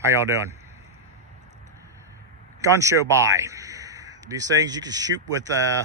How y'all doing? Gun show by. These things you can shoot with, uh,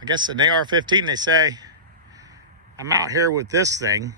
I guess an AR-15, they say. I'm out here with this thing.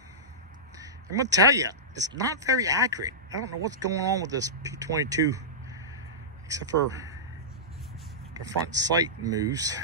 I'm to tell you, it's not very accurate. I don't know what's going on with this P22, except for the front sight moves.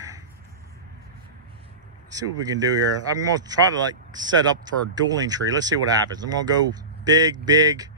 Let's see what we can do here. I'm to try to like set up for a dueling tree. Let's see what happens. I'm to go big, big,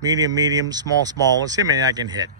medium, medium, small, small. Let's see how many I can hit.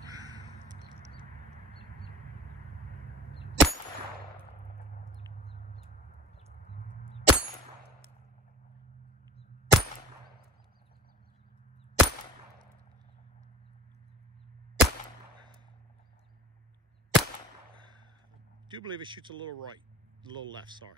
do believe it shoots a little right, a little left, sorry.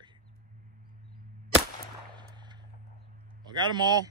I got them all.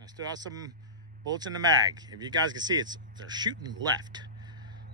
I still have some bullets in the mag. If you guys can see, it's they're shooting left.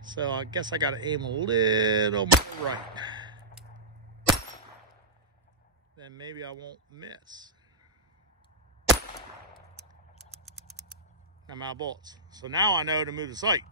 So I guess I got to aim a little more right. Then maybe I won't miss. I'm out of bullets. So now I know to move the sight.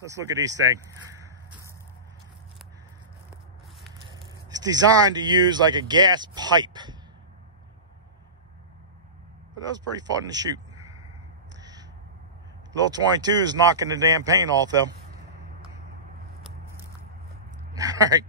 Let's look at these things. It's designed to use like a gas pipe. But that was pretty fun to shoot. Little 22 is knocking the damn paint off though. All right.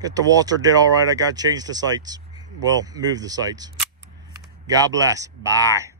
Get the Walther did all right. I got to change the sights. Well, move the sights. God bless. Bye.